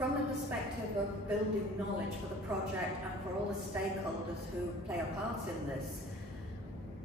from the perspective of building knowledge for the project and for all the stakeholders who play a part in this,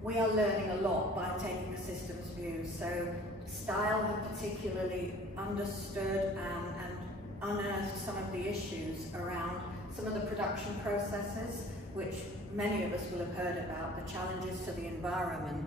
we are learning a lot by taking a systems view. So STILE have particularly understood and, and unearthed some of the issues around some of the production processes, which many of us will have heard about, the challenges to the environment,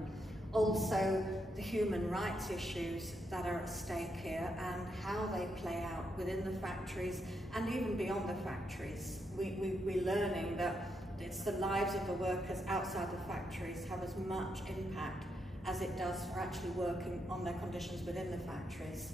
also the human rights issues that are at stake here and how they play out within the factories and even beyond the factories. We, we, we're learning that it's the lives of the workers outside the factories have as much impact as it does for actually working on their conditions within the factories.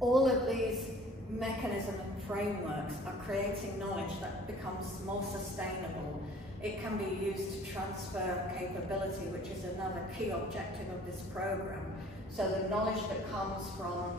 All of these mechanisms and frameworks are creating knowledge that becomes more sustainable. It can be used to transfer capability, which is another key objective of this program. So the knowledge that comes from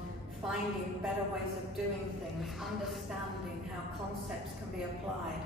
finding better ways of doing things, understanding how concepts can be applied,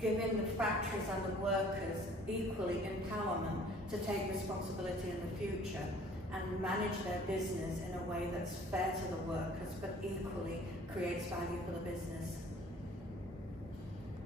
giving the factories and the workers equally empowerment to take responsibility in the future and manage their business in a way that's fair to the workers but equally creates value for the business.